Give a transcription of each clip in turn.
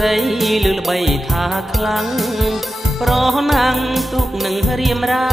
ស្រីលឺល្បីថាខ្លាំងប្រណាំងទុកនឹងរៀមរា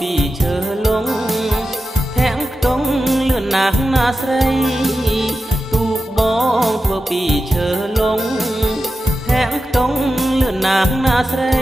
ពី ស់ណាស្រីទូកបងធ្វើពីឈើលងធាក់ខ្ទង់លឿនណាស់ណាស្រី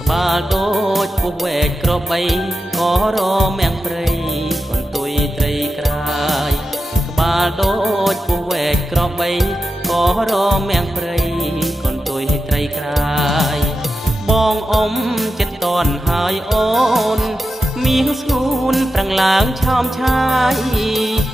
ក្បាលដូចពុះវែកក្របីក៏រមៀងព្រៃកន្ទុយត្រីក្រាយក្បាលដូចពុះវែកក្របីក៏រមៀងព្រៃកន្ទុយត្រីក្រាយបងអ៊ំចិត្តតន់ហើយអូនមានស្ងួ នប្រឹងឡើងឆោមឆាយ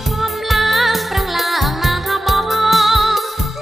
ខំឡើងប្រឹងឡើងណាបង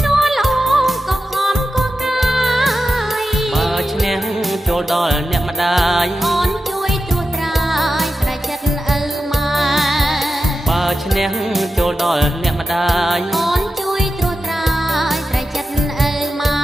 នួលអូនក៏ខំក៏កាយបើឈ្នះចូលដល់អ្នកម្ដាយអូនជួយត្រួសត្រាយស្រែកចិត្តឪម៉ែបើឈ្នះចូលដល់អ្នកម្ដាយអូនជួយត្រួសត្រាយស្រែកចិត្តឪម៉ែ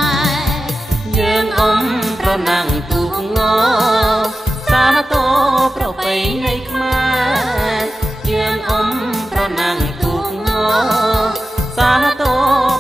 យើងអ៊ំប្រណាំង ប្រពៃណីខ្មែរយើងអ៊ំប្រណាំងទូកងសាតោ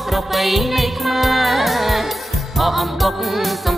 ប្រពៃណីខ្មែរអអំបុកសំ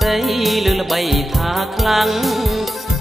ស្រីលឺល្បីថាខ្លាំង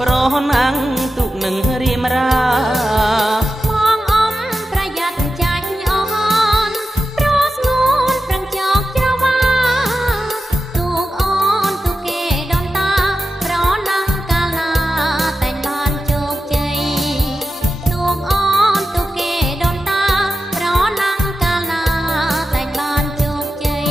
ប្រណាំងទុកនឹងរៀមរា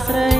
ស់ណាស្រី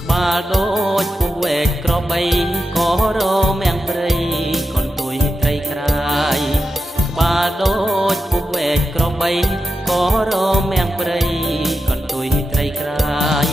ក្បាលដូចពុះវែកក្របីក៏រមៀងព្រៃកន្ទុយត្រីក្រាយក្បាលដូចពុះវែកក្របីក៏រមៀងព្រៃកន្ទុយត្រីក្រាយ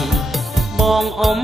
បងអ៊ំ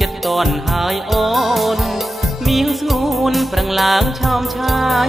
ចិត្តតន់ហើយអូនមានស្ងួនប្រឹងឡើងឆោមឆាយ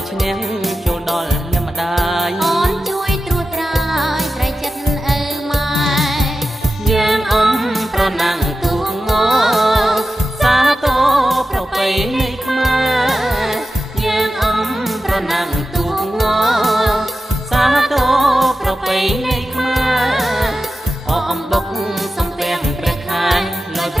ល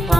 យប្